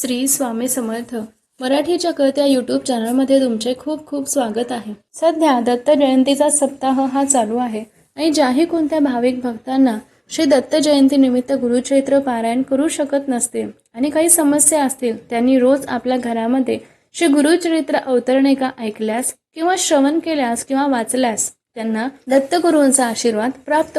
श्री स्वामी समर्थ. मराठीच्या कळत्या यूट्यूब चॅनलमध्ये तुमचे खूप खूप स्वागत आहे. सध्या दत्त जयंतीचा सप्ताह हा चालू आहे आणि ज्याही कोणत्या भाविक भक्तांना श्री दत्त जयंतीनिमित्त गुरुचरित्र पारायण करू शकत नसते आणि काही समस्या असतील त्यांनी रोज आपल्या घरामध्ये श्री गुरुचरित्र अवतरणिका ऐकल्यास किंवा श्रवण केल्यास किंवा वाचल्यास त्यांना दत्तगुरूंचा आशीर्वाद प्राप्त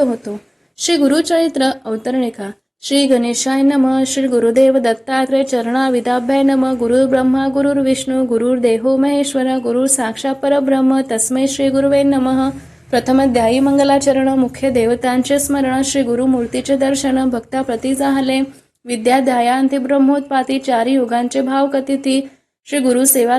होतो. श्री गुरुचरित्र अवतरणिका श्री गणेशाय नम श्री गुरुदेव दत्तात्रय चरणा विदाभ्याय नम गुरु ब्रह्मा गुरुर विष्णू गुरुर देहो महेश्वर गुरु साक्षात परब्रह्म तस्मै श्री गुरुवे नमः प्रथमध्यायी मंगलाचरण मुख्य देवतांचे स्मरण श्री गुरुमूर्तीचे दर्शन भक्ता प्रति झाले विद्या ध्यायांती ब्रह्मोत्पाती चारी युगांचे भाव कथिती श्री गुरु सेवा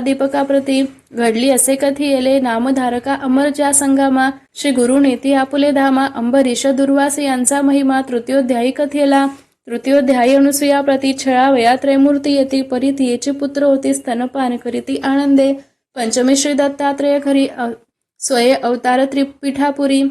दीपकाप्रती घडली असे कथी येले नामधारका अमर ज्या संगामा श्री गुरु नेती आपुले धामा अंबरीश दुर्वास यांचा महिमा तृतीयोध्यायी कथेला तृतीयोध्यायी अनुसुया प्रती छळा वया त्रयमूर्ती येती परितीयेचे पुत्र होती स्तनपान करीती आनंदे. पंचमी श्री दत्तात्रय खरी अ- अवतार त्रिपीठापुरी.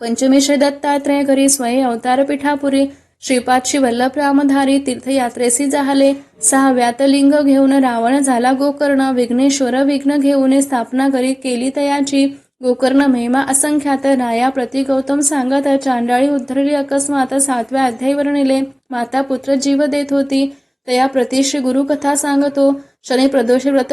पंचमी श्री दत्तात्रय घरी स्वय अवतार पीठापुरी. श्रीपाद श्री वल्लभ रामधारी तीर्थयात्रेसी जाहले. सहाव्यात लिंग घेऊन रावण झाला गोकर्ण. विघ्नेश्वर विघ्न घेऊन स्थापना करी केली तयाची. गोकर्ण महिमा असंख्यात राया प्रति गौतम सांगत चांडाळी उद्धरली अकस्मात सातव्या अध्यायी वर्णिले माता पुत्र जीव देत होती. तया प्रति श्री गुरु कथा सांगतो. शनी प्रदोष व्रत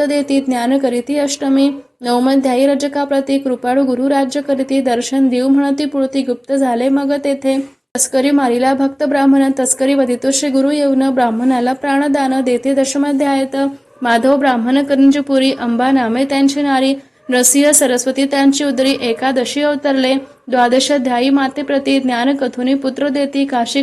देती ज्ञान करीती अष्टमी. नवमध्यायी रजका प्रती कृपाळू गुरु राज्य करीती दर्शन देऊ म्हणती पुळती गुप्त झाले मग तेथे. तस्करी मारिला भक्त ब्राह्मण तस्करी वधितो श्री गुरु येऊन ब्राह्मणाला प्राणदान देते. दशमाध्यायत माधव ब्राह्मण करंजपुरी अंबा नामे त्यांची नारी नृसिंह सरस्वती त्यांची उदरी एकादशी अवतरले. द्वादशाध्यायी माते प्रती ज्ञान कथुनी पुत्र देती काशी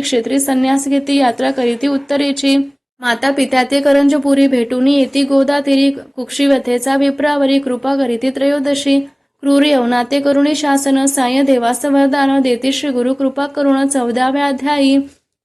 क्षेत्री संन्यास घेती यात्रा करीती उत्तरेची. माता पित्या ते करंजपुरी भेटूनी येती गोदा तिरी कुक्षी व्यथेचा विप्रावरी कृपा करीती त्रयोदशी. क्रूर यवनाते करुणी शासन साय देवासवरदान देते श्री गुरु कृपा करुण चौदाव्या अध्यायी.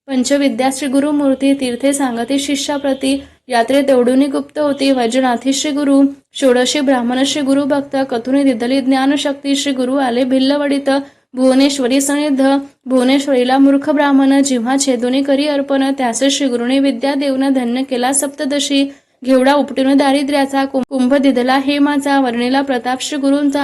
पंचविद्या श्री गुरुमूर्ती तीर्थे सांगती शिष्याप्रती. यात्रे तेवढुनी गुप्त होती. वैजनाथी श्री गुरु षोडशी ब्राह्मण श्री गुरु भक्त कथुनी दिदली ज्ञानशक्ती श्री गुरु आले भिल्लवडित. भुवनेश्वरी सनिध भुवनेश्वरीला मूर्ख ब्राह्मण जिव्हा छेदुनी करी अर्पण त्याचे श्री गुरुने विद्या देऊन धन्य केला सप्तदशी. घेवडा उपटून दारिद्र्याचा कुंभ दिदला हेमाचा वर्णिला प्रताप श्री गुरूंचा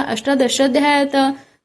अष्टादशाध्यायात.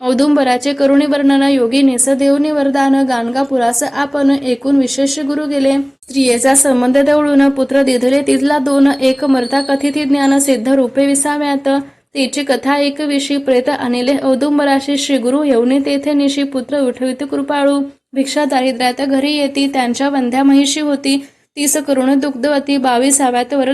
औदुंबराचे करुणी वर्णन योगी नेसदेवनी वरदान गाणगापुरास आपण एकूण विशेष गुरु गेले. स्त्रियेचा संबंध दवळून पुत्र दिधले तिथला दोन एक मरता कथित ज्ञान सिद्ध रूपे विसाव्यात. तिची कथा एक विषयी प्रेत अनिले औदुंबराशी श्री गुरु येऊने तेथे निशी पुत्र उठवित कृपाळू. भिक्षा दारिद्र्यात घरी येती त्यांच्या वंध्या महिषी होती. तीस करुण दुग्धवती बावीसाव्यात वर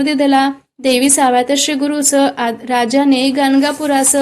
दिला देवी साव्यात श्री गुरुच आ- राजाने गाणगापुरास.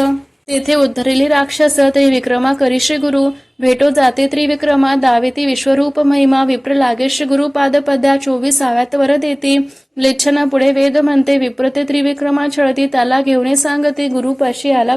तेथे उद्धरिली राक्षस ते विक्रमा करी श्री गुरु. भेटो जाते त्रिविक्रमा दावेती विश्वरूप महिमा विप्र लागे श्री गुरु पादपद्या चोवीसाव्यात वर देती लेच्छना पुढे वेद म्हणते विप्रते त्रिविक्रमा छळती त्याला घेऊन सांगते गुरुपाशी आला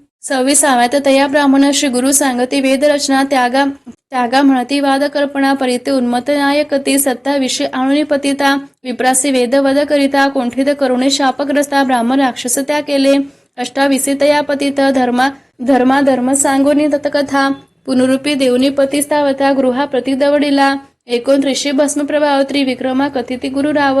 सव्वीसाव्या सव्वीसाव्यात तया ब्राह्मण श्री गुरु सांगती वेदरचना त्यागा त्यागा म्हणती वाद कल्पना परिते उन्मत नायकती सत्ताविषयी आणुनी पतिता विप्रासी वेदवध करिता कोंठित करुणे शापग्रस्ता ब्राह्मण राक्षस त्या केले. अष्टाविसी तया पतित धर्मा धर्मा धर्म सांगोनी तत्कथा पुनरुपी देवनी पतिस्तावता गृहा प्रतिदवडिला. एकोणत्रिशी भस्म प्रभाव त्रिविक्रमा कथिती गुरुराव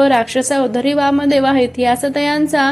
राक्षसा उद्धरी वामदेवा इतिहास तयांचा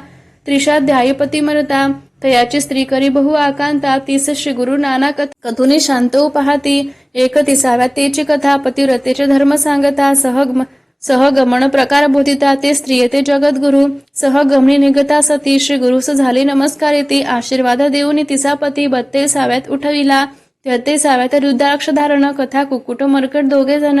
त्रिशाध्यायपती मरता तयाची स्त्री करी बहु आकांता तीस श्री गुरु नाना कथ- कथुनी शांत पाहती एक तिसाव्या तेची कथा पतिव्रतेचे धर्म सांगता सहगम सहगमन प्रकार बोधिता ते स्त्रियते जगद्गुरु. सहगमनी निगता सती श्री गुरुस झाली नमस्कार येती. आशीर्वाद देऊन तिसा पती बत्ते साव्यात उठविला. तेहतेसाव्यात रुद्राक्ष धारण कथा कुकुट मरकट दोघे जण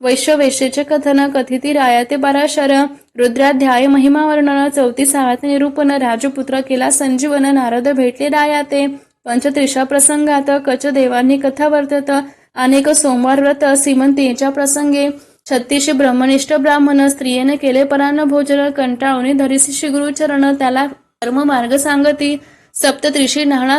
वैश्य कथन कथिती रायाते पराशर रुद्राध्याय महिमा वर्णन चौथी साव्यात निरूपण राजपुत्र केला संजीवन नारद भेटले रायाते पंचत्रिशा प्रसंगात कच देवांनी कथा वर्तत अनेक सोमवार व्रत सीमंतीच्या प्रसंगे छत्तीशी ब्रह्मनिष्ठ ब्राह्मण स्त्रियेने केले परान्न भोजन कंटाळून धरिसी श्री गुरुचरण त्याला कर्म मार्ग सांगती सप्तत्रिशी नाना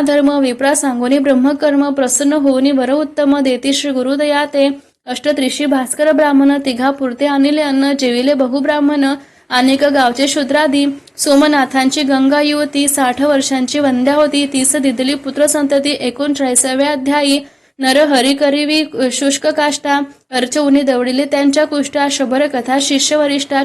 धर्म विप्रा सांगोनी ब्रह्मकर्म प्रसन्न होऊनी वर उत्तम देती श्री गुरुदया ते अष्टत्रिशी भास्कर ब्राह्मण तिघा पुरते अनिले अन्न जेविले बहुब्राह्मण अनेक गावचे शूद्रादी सोमनाथांची गंगा युवती साठ वर्षांची वंद्या होती तीस दिदली पुत्र संतती एकोणचाळीसाव्या अध्यायी नर हरिकरिवी शुष्क काष्टा अर्चवनी दवडिले त्यांच्या कुष्टा शबर कथा शिष्य वरिष्ठा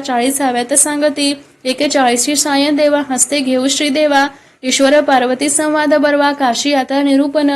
चाळीसाव्यात सांगती एकेचाळीसशी सायन देवा हस्ते घेऊ श्रीदेवा ईश्वर पार्वती संवाद बरवा काशी आता निरूपण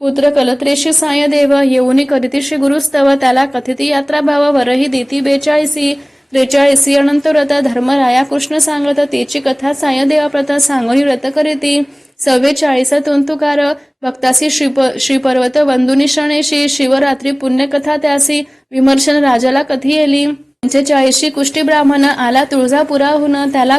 पुत्र कलत्रेशी साय देव येऊनी करितीशी गुरुस्तव त्याला कथिती यात्रा भाव वरही देती बेचाळीसी. त्रेचाळीसी अनंत व्रत धर्मराया कृष्ण सांगत तेची कथा साय प्रथा सांगोनी व्रत करीती. सव्वेचाळीस तोंतुकार भक्तासी श्रीप श्रीपर्वत वंदुनी शणेशी शिवरात्री पुण्यकथा त्यासी विमर्शन राजाला कथी येली. पंचेचाळीशी कुष्टी ब्राह्मण आला तुळजापुराहून त्याला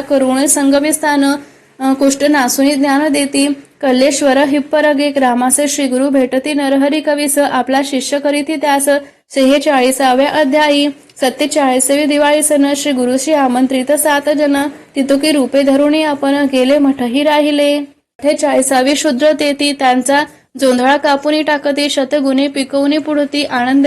करुणे संगमिस्थान स्थान कुष्ठ नासुनी ज्ञान देती. कल्लेश्वर हिप्परगे ग्रामासे श्रीगुरु भेटती नरहरी कवीस आपला शिष्य करीती त्यास. सेहेचाळीसाव्या अध्यायी सत्तेचाळीसावी दिवाळी सण श्री गुरुशी आमंत्रित सात जन. तितुकी रूपे धरुणी आपण गेले मठही राहिले. अठ्ठेचाळीसावी शुद्र तेती त्यांचा जोंधळा कापुनी टाकती शतगुणी पिकवणी पुढती आनंद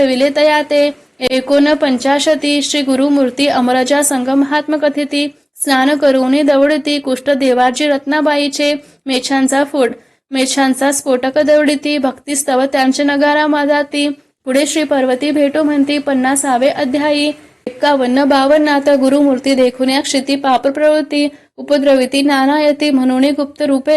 विले तयाते. एकोण पंचाशती श्री गुरुमूर्ती अमरजा संघ महात्म कथिती. स्नान करून दवडती कुष्ठदेवाची रत्नाबाईचे मेछांचा फूट मेछांचा स्फोटक दवडिती भक्तिस्तव त्यांचे नगारा माजाती पुढे श्री पार्वती भेटो म्हणती पन्नासावे अध्यायी. एक्कावन्न बावन्नात गुरुमूर्ती देखून या क्षिती पाप प्रवृत्ती. उपद्रविती नानायती म्हणून गुप्त रूपे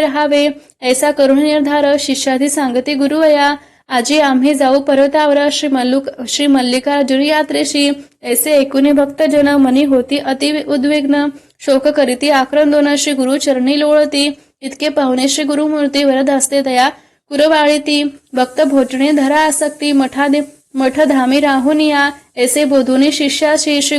राहावे. ऐसा करुण निर्धार शिष्याधी सांगती गुरुवया. आजी आम्ही जाऊ पर्वतावर श्री मल्लुक श्री मल्लिकार्जुन यात्रेशी. ऐसे एकूणी भक्तजन मनी होती अति उद्विग्न. शोक करीती आक्रंदोन श्री गुरु चरणी लोळती इतके पाहुणे श्री गुरुमूर्ती वरद दया कुरवाळीती भक्त भोजने धरा आसक्ती मठादे मठ धामी राहुनिया ऐसे बोधुनी शिष्याशी श्री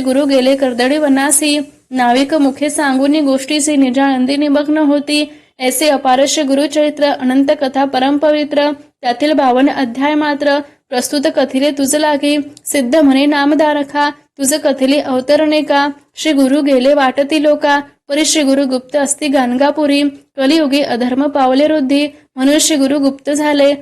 गुरु गेले कर्दडी वनासी नाविक मुखे सांगुनी गोष्टीसी निजानंदी निमग्न होती ऐसे अपार गुरुचरित्र अनंत कथा परमपवित्र त्यातील बावन अध्याय मात्र प्रस्तुत कथिले तुझ लागे सिद्ध म्हणे नामदारखा तुझ कथिले अवतरणे का श्री गुरु गेले वाटती लोका परी श्री गुरु गुप्त असती गाणगापुरी कलियुगी अधर्म पावले रुद्धी म्हणून श्री गुरु गुप्त झाले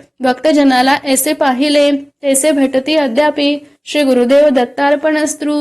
भक्तजनाला ऐसे पाहिले तैसे भेटती अद्यापि श्री गुरुदेव दत्तार्पणस्तृ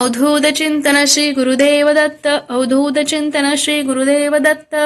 अवधूत चिंतन श्री गुरुदेव दत्त अवधूत चिंतन श्री गुरुदेव दत्त